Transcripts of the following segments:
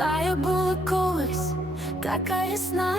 Пам'ятаю, було колись. Така ясна,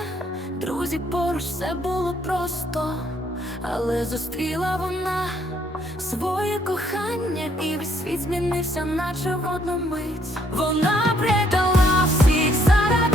друзі, поруч все було просто, але зустріла вона своє кохання, і весь світ змінився, наче в одну мить. Вона предала всіх заради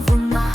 Вона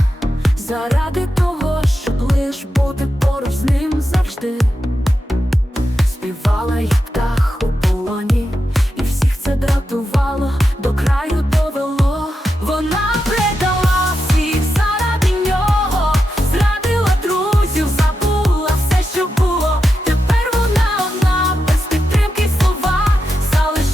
заради того, щоб лиш бути поруч з ним завжди.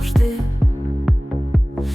Завжди.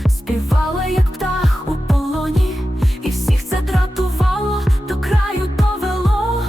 Співала, як птах у полоні, і всіх це дратувало, до краю довело.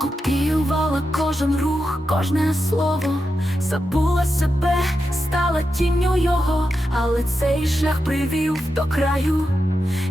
Копіювала кожен рух, кожне слово, забула себе, стала тінню його, але цей шлях привів до краю,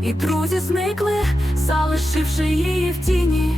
і друзі зникли, залишивши її в тіні.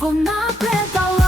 Вона предала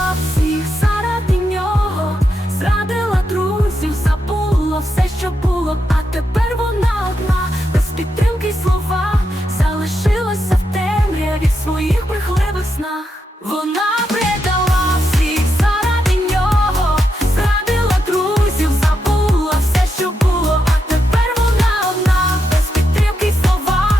було, а тепер вона одна, без підтримки й слова залишилася в темряві в своїх брехливих снах. Вона